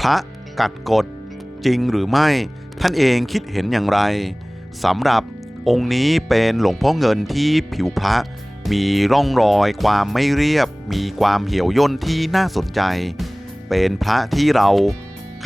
พระกัดกดจริงหรือไม่ท่านเองคิดเห็นอย่างไรสำหรับองค์นี้เป็นหลวงพ่อเงินที่ผิวพระมีร่องรอยความไม่เรียบ มีความเหี่ยวย่นที่น่าสนใจ เป็นพระที่เรา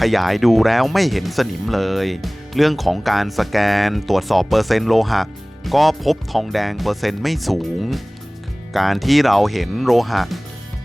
ขยายดูแล้วไม่เห็นสนิมเลย เรื่องของการสแกนตรวจสอบเปอร์เซ็นต์โลหะ ก็พบทองแดงเปอร์เซ็นต์ไม่สูง การที่เราเห็นโลหะ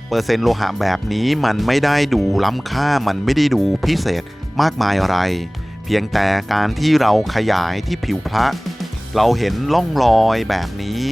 เปอร์เซ็นต์โลหะแบบนี้มันไม่ได้ดูล้ำค่ามันไม่ได้ดูพิเศษมากมายอะไร เพียงแต่การที่เราขยายที่ผิวพระ เราเห็นร่องรอยแบบนี้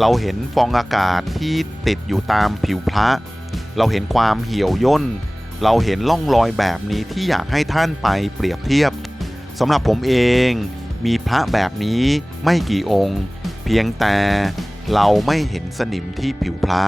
เราเห็นฟองอากาศที่ติดอยู่ตามผิวพระ เราเห็นความเหี่ยวย่น เราเห็นร่องรอยแบบนี้ที่อยากให้ท่านไปเปรียบเทียบสำหรับผมเองมีพระแบบนี้ไม่กี่องค์ เพียงแต่เราไม่เห็นสนิมที่ผิวพระ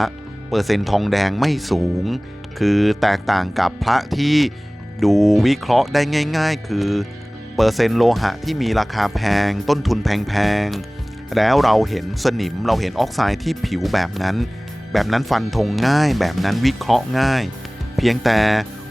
เปอร์เซ็นต์ทองแดงไม่สูง คือแตกต่างกับพระที่ดูวิเคราะห์ได้ง่าย ๆ คือเปอร์เซ็นต์โลหะที่มีราคาแพง ต้นทุนแพงๆแล้วเราเห็นสนิมเราเห็นออกไซด์ที่ผิวแบบนั้น แบบนั้นฟันธงง่าย แบบนั้นวิเคราะห์ง่าย เพียงแต่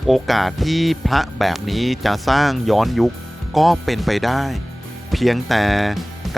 โอกาสที่พระแบบนี้จะสร้างย้อนยุคก็เป็นไปได้ เพียงแต่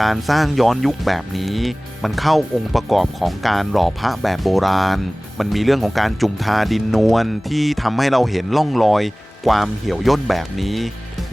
การสร้างย้อนยุคแบบนี้ มันเข้าองค์ประกอบของการหล่อพระแบบโบราณ มันมีเรื่องของการจุ่มทาดินนวลที่ทำให้เราเห็นร่องรอย ความเหี่ยวย่นแบบนี้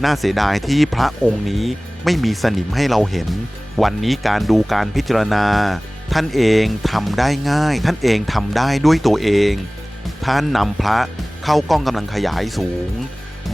น่าเสียดายที่พระองค์นี้ไม่มีสนิมให้เราเห็น วันนี้การดูการพิจารณา ท่านเองทำได้ง่าย ท่านเองทำได้ด้วยตัวเอง ท่านนำพระเข้ากล้องกำลังขยายสูง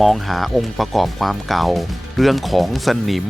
มองหาองค์ประกอบความเก่า เรื่องของสนิม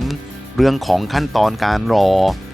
เรื่องของขั้นตอนการรอ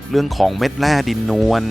เรื่องของเม็ดแร่ดินนวล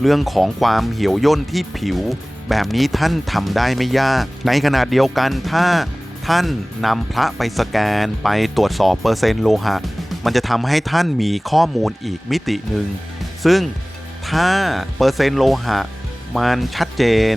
เรื่องของความเหี่ยวย่นที่ผิว แบบนี้ท่านทำได้ไม่ยาก ในขณะเดียวกันถ้าท่านนำพระไปสแกนไปตรวจสอบเปอร์เซ็นต์โลหะ มันจะทำให้ท่านมีข้อมูลอีกมิติหนึ่ง ซึ่งถ้าเปอร์เซ็นต์โลหะ มันชัดเจน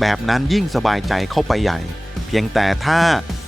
แบบนั้นยิ่งสบายใจเข้าไปใหญ่ เพียงแต่ถ้า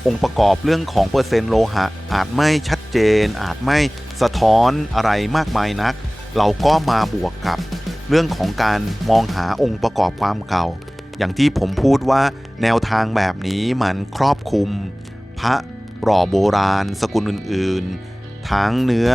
องค์ประกอบเรื่องของเปอร์เซ็นต์โลหะ อาจไม่ชัดเจน อาจไม่สะท้อนอะไรมากมายนัก เราก็มาบวกกับเรื่องของการมองหาองค์ประกอบความเก่า อย่างที่ผมพูดว่าแนวทางแบบนี้มันครอบคลุม พระหล่อโบราณ สกุลอื่น ๆ ทั้งเนื้อ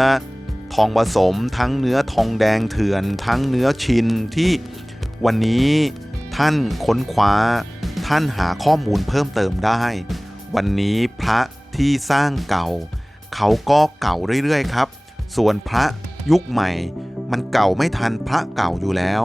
ทองผสม ทั้งเนื้อทองแดงเถื่อน ทั้งเนื้อชินที่วันนี้ท่านค้นคว้า ท่านหาข้อมูลเพิ่มเติมได้ วันนี้พระที่สร้างเก่า เขาก็เก่าเรื่อยๆครับ ส่วนพระยุคใหม่ มันเก่าไม่ทันพระเก่าอยู่แล้ว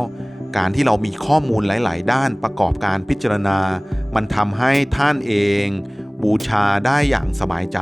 การที่เรามีข้อมูลหลาย ๆ ด้านประกอบการพิจารณา มันทำให้ท่านเอง บูชาได้อย่างสบายใจ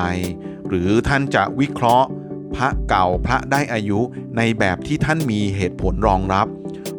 หรือท่านจะวิเคราะห์ พระเก่าพระได้อายุในแบบที่ท่านมีเหตุผลรองรับ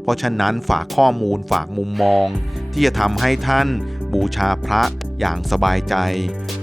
เพราะฉะนั้นฝากข้อมูลฝากมุมมอง ที่จะทำให้ท่าน บูชาพระอย่างสบายใจ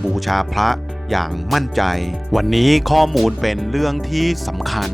บูชาพระอย่างมั่นใจ วันนี้ข้อมูลเป็นเรื่องที่สำคัญ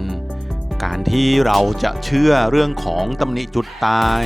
การที่เราจะเชื่อเรื่องของตำหนิจุดตาย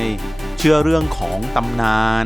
เชื่อเรื่องของตำนาน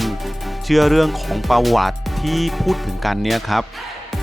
เชื่อเรื่องของประวัติที่พูดถึงกันเนี่ยครับ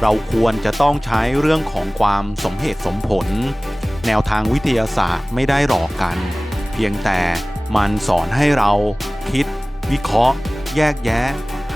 เราควรจะต้องใช้เรื่องของความสมเหตุสมผล แนวทางวิทยาศาสตร์ไม่ได้หลอกกัน เพียงแต่มันสอนให้เราคิดวิเคราะห์ แยกแยะ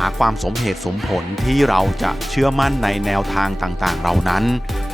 าความสมเหตุสมผลที่เราจะเชื่อมั่นในแนวทางต่างๆ เหล่านั้น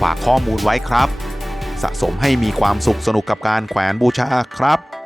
ฝากข้อมูลไว้ครับ สะสมให้มีความสุขสนุกกับการแขวนบูชาครับ